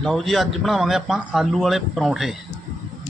ਲਓ ਜੀ, ਅੱਜ ਬਣਾਵਾਂਗੇ ਆਪਾਂ ਆਲੂ ਵਾਲੇ ਪਰੌਂਠੇ।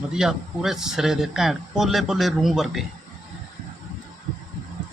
ਵਧੀਆ, ਪੂਰੇ ਸਿਰੇ ਦੇ ਘੈਂਟ, ਪੋਲੇ ਪੋਲੇ ਰੂ ਵਰਗੇ।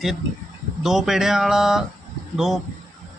ਇਹ ਦੋ ਪੇੜਿਆਂ ਵਾਲਾ, ਦੋ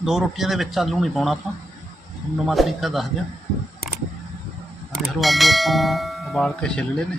ਦੋ ਰੋਟੀਆਂ ਦੇ ਵਿੱਚ ਆਲੂ ਨਹੀਂ ਪਾਉਣਾ ਆਪਾਂ। ਤੁਹਾਨੂੰ ਨਵਾਂ ਤਰੀਕਾ ਦੱਸ ਦਿਆਂ। ਆ ਦੇਖ ਲਓ, ਆਲੂ ਆਪਾਂ ਉਬਾਲ ਕੇ ਛਿੱਲ ਲਏ ਨੇ।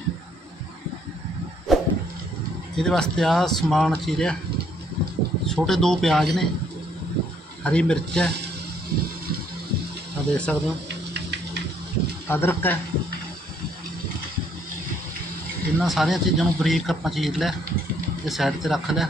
ਇਹਦੇ ਵਾਸਤੇ ਆ ਸਮਾਨ ਚੀਰਿਆ। ਛੋਟੇ ਦੋ ਪਿਆਜ਼ ਨੇ, ਹਰੀ ਮਿਰਚ ਹੈ। ਆ ਦੇਖ ਸਕਦੇ ਹੋ। ਅਦਰਕ ਹੈ। ਇਹਨਾਂ ਸਾਰੀਆਂ ਚੀਜ਼ਾਂ ਨੂੰ ਬਰੀਕ ਆਪਾਂ ਚੀਰ ਲੈ ਇਹ ਸਾਈਡ ਤੇ ਰੱਖ ਲੈ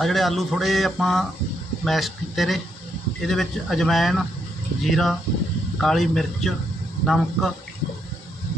ਆ ਜਿਹੜੇ ਆਲੂ ਥੋੜੇ ਆਪਾਂ ਮੈਸ਼ ਕੀਤੇ ਨੇ, ਇਹਦੇ ਵਿੱਚ ਅਜਵਾਇਣ, ਜੀਰਾ, ਕਾਲੀ ਮਿਰਚ, ਨਮਕ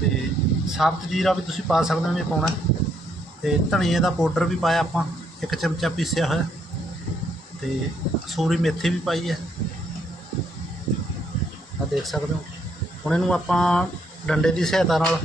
ਤੇ ਸਾਬਤ ਜੀਰਾ ਵੀ ਤੁਸੀਂ ਪਾ ਸਕਦੇ ਹੋ ਜੇ ਪਾਉਣਾ ਤੇ ਧਨੀਏ ਦਾ ਪਾਊਡਰ ਵੀ ਪਾਇਆ ਆਪਾਂ, ਇੱਕ ਚਮਚਾ ਪੀਸਿਆ ਹੋਇਆ। ਤੇ ਸੂਰੀ ਮੇਥੀ ਵੀ ਪਾਈ ਹੈ। ਆ ਦੇਖ ਸਕਦੇ ਹੋ। ਹੁਣ ਇਹਨੂੰ ਆਪਾਂ ਡੰਡੇ ਦੀ ਸਹਾਇਤਾ ਨਾਲ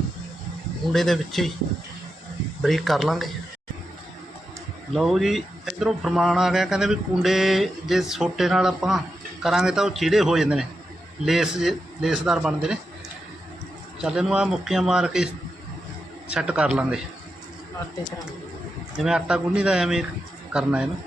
ਕੁੰਡੇ ਦੇ ਵਿੱਚ ਹੀ ਬਰੀਕ ਕਰ ਲਾਂਗੇ। ਲਓ ਜੀ ਇਧਰੋਂ ਫਰਮਾਨ ਆ ਗਿਆ ਕਹਿੰਦੇ ਵੀ ਕੁੰਡੇ ਜੇ ਸੋਟੇ ਨਾਲ ਆਪਾਂ ਕਰਾਂਗੇ ਤਾਂ ਉਹ ਚੀੜੇ ਹੋ ਜਾਂਦੇ ਨੇ ਲੇਸ ਜੇ ਲੇਸਦਾਰ ਬਣਦੇ ਨੇ। ਚੱਲ ਇਹਨੂੰ ਆ ਮੁੱਕੀਆਂ ਮਾਰ ਕੇ ਸੈੱਟ ਕਰ ਲਾਂਗੇ। ਆਟੇ ਜਿਵੇਂ ਆਟਾ ਗੁੰਨੀ ਦਾ ਐਵੇਂ ਕਰਨਾ ਇਹਨੂੰ।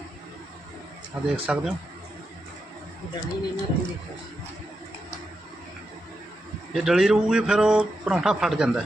ਆ ਦੇਖ ਸਕਦੇ ਹੋ। ਡਣੀ ਨਹੀਂ ਨਾ ਰਹਿੰਦੀ। ਜੇ ਡਲੀ ਰਹੂਗੀ ਫਿਰ ਉਹ ਪਰੌਂਠਾ ਫਟ ਜਾਂਦਾ।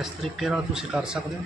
ਇਸ ਤਰੀਕੇ ਨਾਲ ਤੁਸੀਂ ਕਰ ਸਕਦੇ ਹੋ।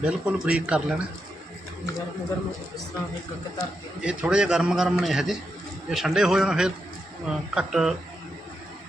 ਬਿਲਕੁਲ ਬਰੀਕ ਕਰ ਲੈਣਾ। ਗਰਮ ਗਰਮ ਇਸ ਤਰ੍ਹਾਂ ਇੱਕ ਇੱਕ ਧਰ ਕੇ ਇਹ ਥੋੜੇ ਜਿਹਾ ਗਰਮ ਗਰਮ ਨੇ ਹਜੇ। ਜੇ ਠੰਡੇ ਹੋ ਜਾਣ ਫਿਰ ਘੱਟ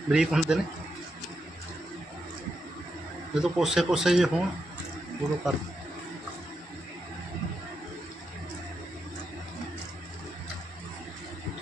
ਬਰੀਕ ਹੁੰਦੇ ਨੇ। ਜਦੋਂ ਕੋਸੇ ਕੋਸੇ ਜੇ ਹੋਣ ਉਦੋਂ ਕਰ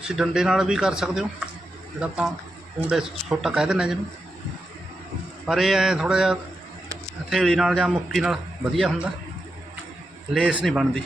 ਤੁਸੀਂ ਡੰਡੇ ਨਾਲ ਵੀ ਕਰ ਸਕਦੇ ਹੋ। ਜਿਹੜਾ ਆਪਾਂ ਕੁੰਡੇ ਛੋਟਾ ਕਹਿ ਦਿੰਦੇ ਜਿਹਨੂੰ। ਪਰ ਇਹ ਐ ਥੋੜਾ ਜਿਹਾ ਹਥੇਲੀ ਨਾਲ ਜਾਂ ਮੁੱਕੀ ਨਾਲ ਵਧੀਆ ਹੁੰਦਾ। ਲੇਸ ਨਹੀਂ ਬਣਦੀ।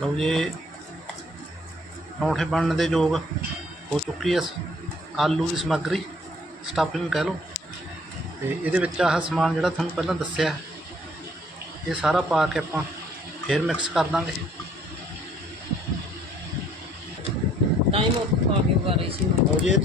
ਲਓ ਜੀ ਪਰੌਂਠੇ ਬਣਨ ਦੇ ਯੋਗ ਹੋ ਚੁੱਕੀ ਹੈ ਆਲੂ ਦੀ ਸਮੱਗਰੀ। ਸਟਫਿੰਗ ਕਹਿ ਲਓ। ਤੇ ਇਹਦੇ ਵਿੱਚ ਆਹ ਸਮਾਨ ਜਿਹੜਾ ਤੁਹਾਨੂੰ ਪਹਿਲਾਂ ਦੱਸਿਆ ਇਹ ਸਾਰਾ ਪਾ ਕੇ ਆਪਾਂ ਫੇਰ ਮਿਕਸ ਕਰ ਦਾਂਗੇ। ਟਾਈਮ ਪਾ ਕੇ ਉਗਾ ਰਹੀ ਸੀ ਮੈਂ। ਜੀ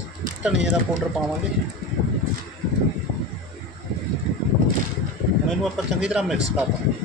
ਧਨੀਏ ਦਾ ਪਾਊਡਰ ਪਾਵਾਂਗੇ। ਇਹਨੂੰ ਆਪਾਂ ਚੰਗੀ ਤਰ੍ਹਾਂ ਮਿਕਸ ਕਰ ਦਾਂਗੇ।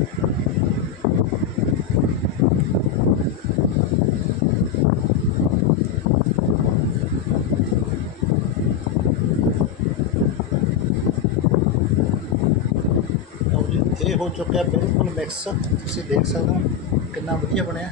ਹੋ ਚੁੱਕਿਆ ਬਿਲਕੁਲ ਮਿਕਸ ਤੁਸੀਂ ਦੇਖ ਸਕਦੇ ਹੋ ਕਿੰਨਾ ਵਧੀਆ ਬਣਿਆ।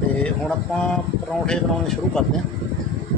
ਤੇ ਹੁਣ ਆਪਾਂ ਪਰੌਂਠੇ ਬਣਾਉਣੇ ਸ਼ੁਰੂ ਕਰਦੇ ਹਾਂ।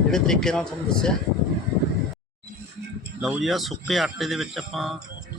ਜਿਹੜੇ ਤਰੀਕੇ ਨਾਲ ਤੁਹਾਨੂੰ ਦੱਸਿਆ। ਲਓ ਜੀ ਆ ਸੁੱਕੇ ਆਟੇ ਦੇ ਵਿੱਚ ਆਪਾਂ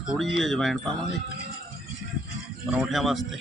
ਥੋੜੀ ਜਿਹੀ ਅਜਵਾਇਣ ਪਾਵਾਂਗੇ ਪਰੌਂਠਿਆਂ ਵਾਸਤੇ।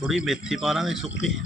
ਥੋੜੀ ਮੇਥੀ ਪਾ ਲਾਂਗੇ ਸੁੱਕੀ।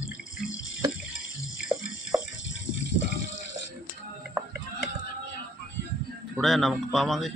ਥੋੜਾ ਜਿਹਾ ਨਮਕ ਪਾਵਾਂਗੇ।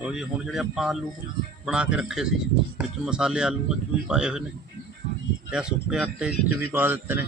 ਲਓ ਜੀ, ਹੁਣ ਜਿਹੜੇ ਆਪਾਂ ਆਲੂ ਬਣਾ ਕੇ ਰੱਖੇ ਸੀ, ਵਿੱਚ ਮਸਾਲੇ ਆਲੂ ਵਿੱਚ ਵੀ ਪਾਏ ਹੋਏ ਨੇ। ਤੇ ਸੁੱਕੇ ਆਟੇ 'ਚ ਵੀ ਪਾ ਦਿੱਤੇ ਨੇ।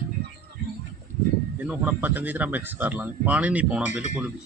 ਇਹਨੂੰ ਹੁਣ ਆਪਾਂ ਚੰਗੀ ਤਰ੍ਹਾਂ ਮਿਕਸ ਕਰ ਲਾਂਗੇ। ਪਾਣੀ ਨਹੀਂ ਪਾਉਣਾ, ਬਿਲਕੁਲ ਵੀ।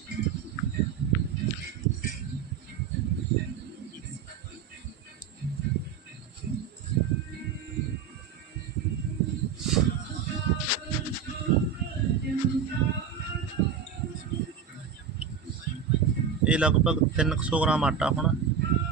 ਇਹ ਲਗਭਗ 300 ਗ੍ਰਾਮ ਆਟਾ ਹੋਣਾ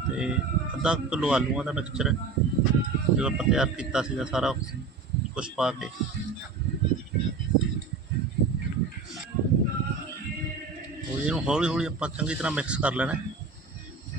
ਤੇ ਅੱਧਾ ਕਿਲੋ ਆਲੂਆਂ ਦਾ ਮਿਕਸਚਰ ਜੋ ਆਪਾਂ ਤਿਆਰ ਕੀਤਾ ਸੀਗਾ ਸਾਰਾ ਕੁਝ ਪਾ ਕੇ। ਉਹ ਇਹਨੂੰ ਹੌਲੀ ਹੌਲੀ ਆਪਾਂ ਚੰਗੀ ਤਰ੍ਹਾਂ ਮਿਕਸ ਕਰ ਲੈਣਾ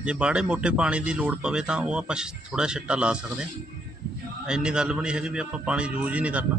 ਜੇ ਬਾੜੇ ਮੋਟੇ ਪਾਣੀ ਦੀ ਲੋੜ ਪਵੇ ਤਾਂ ਉਹ ਆਪਾਂ ਥੋੜਾ ਛਿੱਟਾ ਲਾ ਸਕਦੇ ਹਾਂ। ਇੰਨੀ ਗੱਲ ਵੀ ਨਹੀਂ ਹੈਗੀ ਵੀ ਆਪਾਂ ਪਾਣੀ ਯੂਜ਼ ਹੀ ਨਹੀਂ ਕਰਨਾ।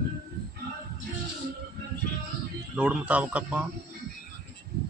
ਲੋੜ ਮੁਤਾਬਕ ਆਪਾਂ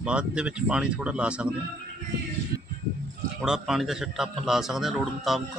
ਬਾਅਦ ਦੇ ਵਿੱਚ ਪਾਣੀ ਥੋੜਾ ਲਾ ਸਕਦੇ ਹਾਂ। थोड़ा पानी का छिट्टा अपन ला सकते हैं लोड मुताबक।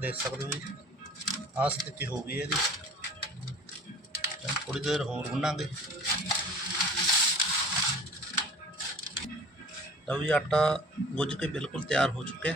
देख सकते हो जी। ਆਹ ਸਥਿਤੀ ਹੋ ਗਈ ਹੈ ਇਹਦੀ ਥੋੜੀ ਦੇਰ ਹੋਰ ਗੁੰਨਾਂਗੇ ਲਓ ਵੀ ਆਟਾ ਗੁੱਝ ਕੇ ਬਿਲਕੁਲ ਤਿਆਰ ਹੋ ਚੁੱਕਿਆ।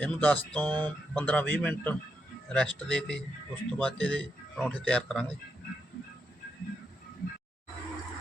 ਇਹਨੂੰ 10 ਤੋਂ 15-20 ਮਿੰਟ ਰੈਸਟ ਦੇ ਕੇ ਉਸ ਤੋਂ ਬਾਅਦ ਇਹਦੇ ਪਰੌਂਠੇ ਤਿਆਰ ਕਰਾਂਗੇ।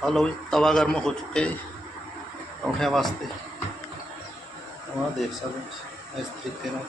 ਆ ਲਓ ਤਵਾ ਗਰਮ ਹੋ ਚੁੱਕਿਆ ਜੀ ਪਰੌਂਠਿਆਂ ਵਾਸਤੇ। ਆਹ ਦੇਖ ਸਕਦੇ ਹੋ ਇਸ ਤਰੀਕੇ ਨਾਲ।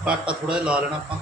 ਸੁੱਕਾ ਆਟਾ ਥੋੜਾ ਜਿਹਾ ਲਾ ਲੈਣਾ ਆਪਾਂ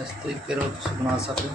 ਇਸ ਤਰੀਕੇ ਨਾਲ ਤੁਸੀਂ ਬਣਾ ਸਕਦੇ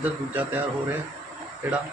ਇੱਧਰ ਦੂਜਾ ਤਿਆਰ ਹੋ ਰਿਹਾ ਜਿਹੜਾ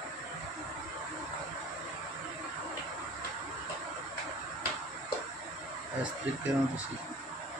ਇਸ ਤਰੀਕੇ ਨਾਲ ਤੁਸੀਂ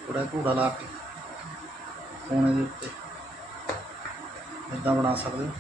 ਥੋੜਾ ਧੂੜਾ ਲਾ ਕੇ ਕੋਨੇ ਦੇ ਉੱਤੇ ਇਦਾਂ ਬਣਾ ਸਕਦੇ ਹੋ।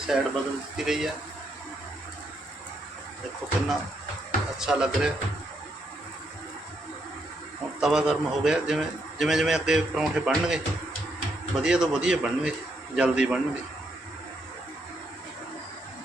ਸਾਈਡ ਬਦਲ ਦਿੱਤੀ ਗਈ ਹੈ। ਦੇਖੋ ਕਿੰਨਾ ਅੱਛਾ ਲੱਗ ਰਿਹਾ ਹੁਣ ਤਵਾ ਗਰਮ ਹੋ ਗਿਆ ਜਿਵੇਂ ਜਿਵੇਂ ਜਿਵੇਂ ਅੱਗੇ ਪਰੌਂਠੇ ਬਣਨਗੇ ਵਧੀਆ ਤੋਂ ਵਧੀਆ ਬਣਨਗੇ ਜਲਦੀ ਬਣਨਗੇ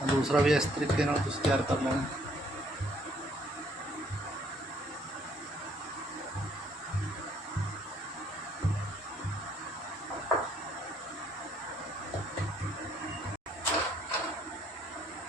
ਆਹ ਦੂਸਰਾ ਵੀ ਇਸ ਤਰੀਕੇ ਨਾਲ ਤੁਸੀਂ ਤਿਆਰ ਕਰ ਲੈਣਾ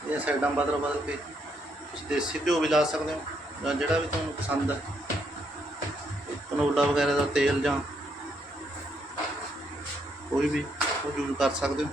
ਇਹ ਸਾਈਡਾਂ ਬਦਲ ਬਦਲ ਕੇ ਤੁਸੀਂ ਦੇਸੀ ਘਿਓ ਵੀ ਲਾ ਸਕਦੇ ਹੋ। ਜਾਂ ਜਿਹੜਾ ਵੀ ਤੁਹਾਨੂੰ ਪਸੰਦ ਹੈ ਕਨੋਲਾ ਵਗੈਰਾ ਦਾ ਤੇਲ ਜਾਂ ਕੋਈ ਵੀ ਉਹ ਯੂਜ਼ ਕਰ ਸਕਦੇ ਹੋ।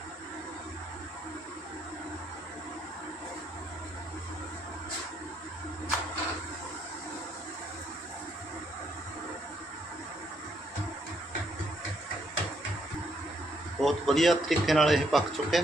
ਬਹੁਤ ਵਧੀਆ ਤਰੀਕੇ ਨਾਲ ਇਹ ਪੱਕ ਚੁੱਕਿਆ।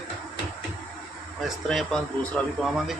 ਇਸ ਤਰ੍ਹਾਂ ਹੀ ਆਪਾਂ ਦੂਸਰਾ ਵੀ ਪਾਵਾਂਗੇ।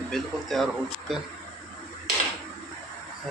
ਬਿਲਕੁਲ ਤਿਆਰ ਹੋ ਚੁੱਕਾ ਹੈ।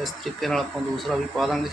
ਇਸ ਤਰੀਕੇ ਨਾਲ ਆਪਾਂ ਦੂਸਰਾ ਵੀ ਪਾ ਦਾਂਗੇ।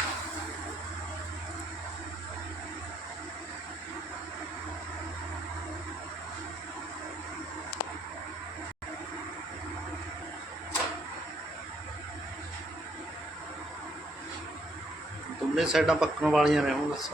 ਦੋਨੇ ਸਾਈਡਾਂ ਪੱਕਣ ਵਾਲੀਆਂ ਰਹਿਣ ਬਸ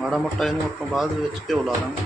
ਮਾੜਾ ਮੋਟਾ ਇਹਨੂੰ ਆਪਾਂ ਬਾਅਦ ਦੇ ਵਿੱਚ ਘਿਓ ਲਾ ਲਾਂਗੇ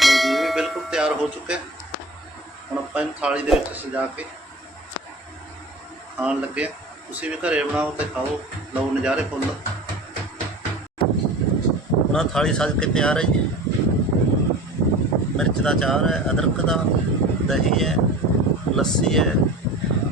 ਲਓ ਜੀ ਇਹ ਵੀ ਬਿਲਕੁਲ ਤਿਆਰ ਹੋ ਚੁੱਕਿਆ। ਹੁਣ ਆਪਾਂ ਇਹਨੂੰ ਥਾਲੀ ਦੇ ਵਿੱਚ ਸਜਾ ਕੇ ਖਾਣ ਲੱਗੇ ਹਾਂ। ਤੁਸੀਂ ਵੀ ਘਰੇ ਬਣਾਓ ਤੇ ਖਾਓ। ਲਓ ਨਜ਼ਾਰੇ ਫੁੱਲ। ਹੁਣ ਥਾਲੀ ਸਜ ਕੇ ਤਿਆਰ ਹੈ ਜੀ। ਮਿਰਚ ਦਾ ਚਾਰ ਹੈ, ਅਦਰਕ ਦਾ, ਦਹੀਂ ਹੈ, ਲੱਸੀ ਹੈ।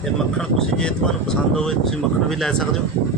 ਤੇ ਮੱਖਣ ਤੁਸੀਂ ਜੇ ਤੁਹਾਨੂੰ ਪਸੰਦ ਹੋਵੇ, ਤੁਸੀਂ ਮੱਖਣ ਵੀ ਲੈ ਸਕਦੇ ਹੋ।